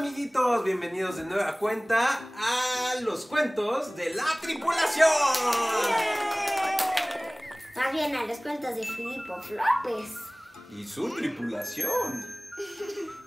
amiguitos, bienvenidos de nueva cuenta a los cuentos de la tripulación. Más bien a los cuentos de Filipo López. Y su tripulación.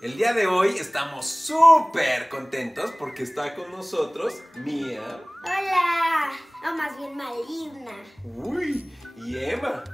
El día de hoy estamos súper contentos porque está con nosotros Mía. Hola. O más bien maligna. Uy, y Emma.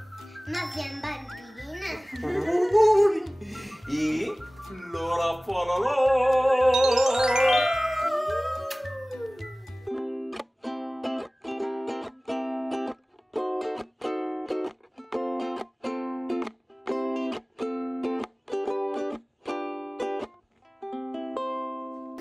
Más bien vampirina. Uy, y Flora Falala.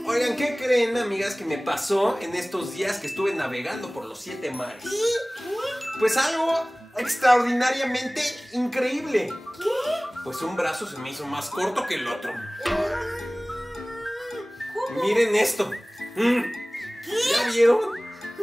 Oigan, ¿qué creen, amigas, que me pasó en estos días que estuve navegando por los siete mares? Pues algo extraordinariamente increíble. ¿Qué? Pues un brazo se me hizo más corto que el otro. Miren esto. Mm. ¿Ya vieron?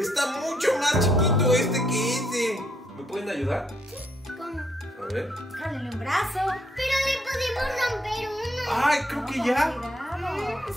Está mucho más chiquito este que este. ¿Me pueden ayudar? ¿Cómo? A ver. Jálele un brazo. Pero le podemos romper uno. Ay, creo que ya.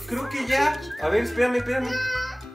Creo que ya. A ver, espérame, espérame.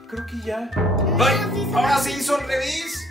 Creo que ya. No, ¡Ay! sí ¡Ahora se hizo al revés!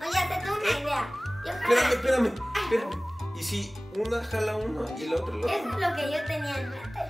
Oye, te tengo una idea. Yo Espérame, espérame, espérame. ¿Y si una jala uno y la otra el otro? Eso es lo que yo tenía en mente.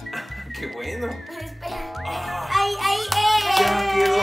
¡Qué bueno! Pero espera. Ah, Ahí, ahí, eh. Ya quedó.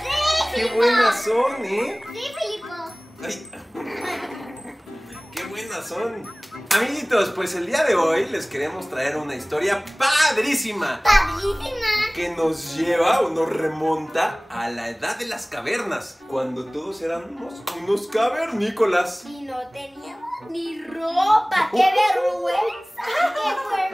Sí, ¡Qué Filipo. buenas son, eh! Sí, Filipo. Ay. ¡Qué buenas son! Amiguitos, pues el día de hoy les queremos traer una historia padrísima Padrísima. que nos lleva o nos remonta a la edad de las cavernas, cuando todos éramos unos cavernícolas. Y no teníamos ni ropa. ¡Qué vergüenza! ¡Qué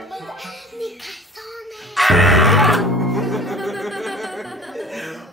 vergüenza! Ni calzones.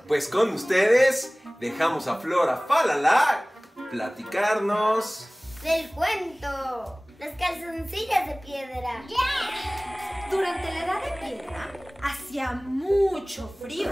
Pues con ustedes dejamos a Flora Falala platicarnos. Del cuento. Las calzoncillas de piedra. Durante la edad de piedra hacía mucho frío.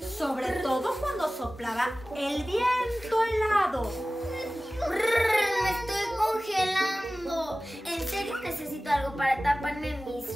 Sobre todo cuando soplaba el viento helado. Me estoy congelando. En serio necesito algo para taparme mis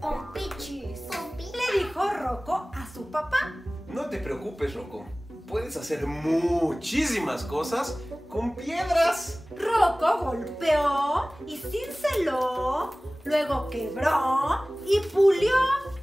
pompichis. Le dijo Rocco a su papá. No te preocupes, Rocco. Puedes hacer muchísimas cosas con piedras. Rocco golpeó y cinceló, luego quebró y pulió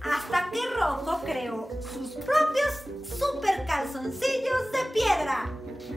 hasta que Rocco creó sus propios super calzoncillos de piedra.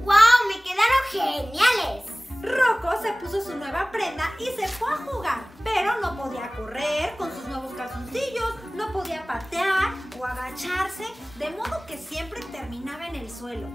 ¡Wow! Me quedaron geniales. Rocco se puso su nueva prenda y se fue a jugar, pero no podía correr con sus nuevos calzoncillos, no podía patear o agacharse, de modo que siempre terminaba en el suelo.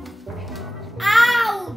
¡Auch!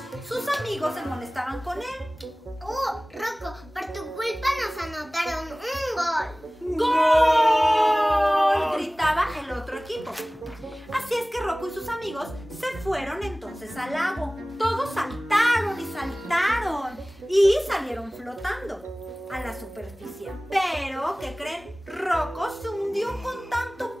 Sus amigos se molestaban con él. ¡Oh, Rocco! Por tu culpa nos anotaron un gol. ¡Gol! Gritaba el otro equipo. Así es que Rocco y sus amigos se fueron entonces al lago. Todos saltaron y saltaron y salieron flotando a la superficie. Pero, ¿qué creen? Rocco se hundió con tanto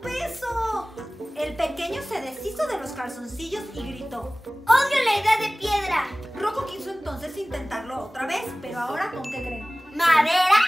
peso. El pequeño se deshizo de los calzoncillos y gritó. ¡Odio la edad de piedra! Rocco quiso entonces intentarlo otra vez, pero ahora ¿con qué creen? ¿Madera?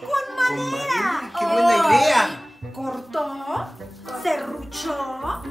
¡Con madera! ¡Qué buena idea! Cortó, serruchó,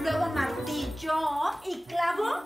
luego martilló y clavó.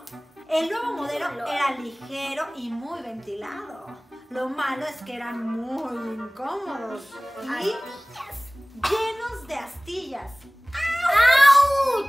El nuevo modelo era ligero y muy ventilado. Lo malo es que eran muy incómodos y llenos de astillas. ¡Auch!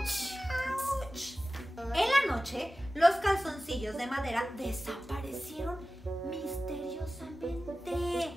¡Auch! En la noche, los calzoncillos de madera desaparecieron misteriosamente.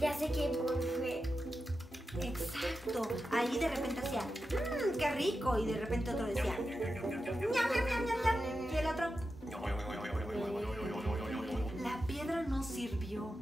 Ya sé quién fue. Exacto. Ahí de repente hacía, mmm, qué rico. Y de repente otro decía, ñam, ñam, ñam, ñam, ñam.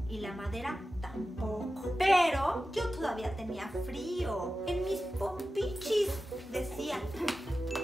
Y la madera tampoco. Pero yo todavía tenía frío. En mis pompichis decía,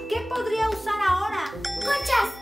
¿qué podría usar ahora? ¡Conchas!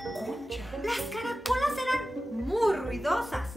Las caracolas eran muy ruidosas.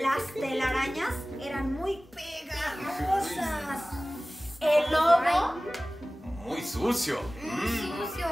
Las telarañas eran muy pegajosas. El lobo Muy sucio. Sucio.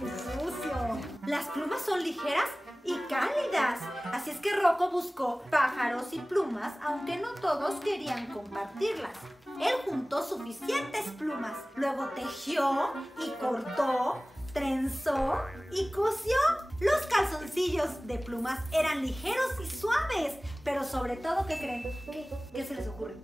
Muy sucio. Las plumas son ligeras y cálidas. Así es que Rocco buscó pájaros y plumas, aunque no todos querían compartirlas. Él juntó suficientes plumas, luego tejió y cortó, trenzó y cosió. Los calzoncillos de plumas eran ligeros y suaves, pero sobre todo, ¿qué creen? ¿Qué, qué se les ocurre?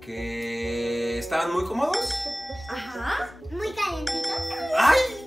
¿Que estaban muy cómodos? Ajá, Muy calientitos. ¡Ay!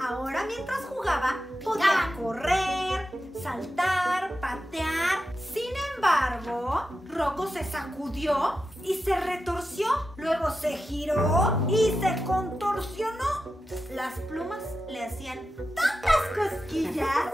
Ahora mientras jugaba podía correr, saltar, patear. Sin embargo, Rocco se sacudió y se retorció. Luego se giró y se contorsionó. Las plumas le hacían tantas cosquillas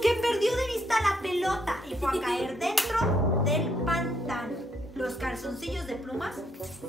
que perdió de vista la pelota y fue a caer dentro del pantano. Los calzoncillos de plumas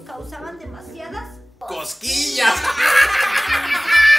causaban demasiadas ¡Cosquillas!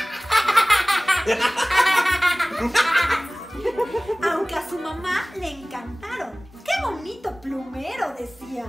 Aunque a su mamá le encantaron. ¡Qué bonito plumero! decía.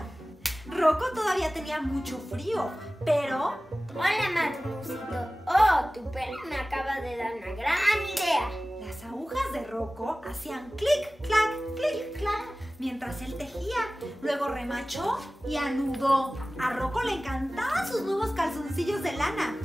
Rocco todavía tenía mucho frío, pero Hola, Marmusito. Oh, tu pelo me acaba de dar una gran idea. las agujas de Rocco hacían clic, clac, clic, clac, mientras él tejía. Luego remachó y anudó. A Rocco le encantaban sus nuevos calzoncillos de lana.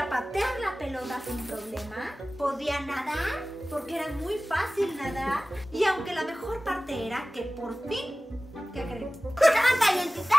Podía patear la pelota sin problema. Podía nadar, porque era muy fácil nadar. Y aunque la mejor parte era que por fin... ¿Qué creen? ¿Estaban calientitas?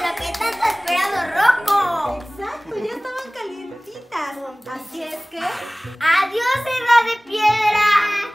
Lo que tanto esperado Rocco. Exacto, ya estaban calientitas. Así es que... Adiós, edad de piedra.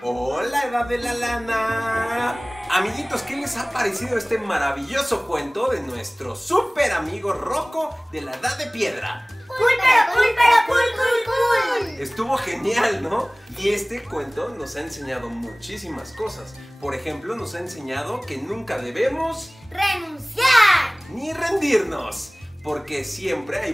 ¡Hola, Edad de la Lana! Amiguitos, ¿qué les ha parecido este maravilloso cuento de nuestro súper amigo Rocco de la Edad de Piedra? Cool, pero cool, pero cool, cool, cool. Estuvo genial, ¿no? Y este cuento nos ha enseñado muchísimas cosas. Por ejemplo, nos ha enseñado que nunca debemos Renunciar. ni rendirnos. Porque siempre hay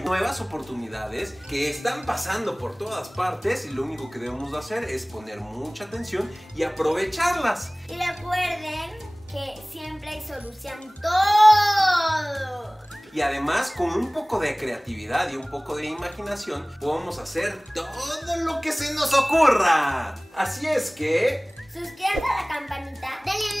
nuevas oportunidades que están pasando por todas partes y lo único que debemos de hacer es poner mucha atención y aprovecharlas. Y recuerden que siempre hay solución todo. Y además, con un poco de creatividad y un poco de imaginación, podemos hacer todo lo que se nos ocurra. Así es que... Suscríbanse a la campanita. Denle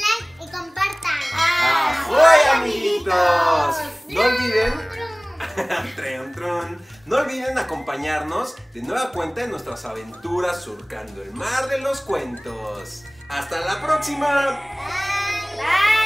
like y compartan. ¡Ahoy, amiguitos! No olviden... Tron, tron. No olviden acompañarnos de nueva cuenta en nuestras aventuras surcando el mar de los cuentos. ¡Hasta la próxima! Bye.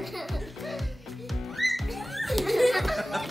Ha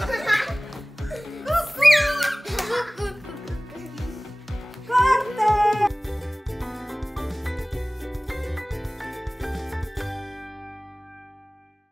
ha ha!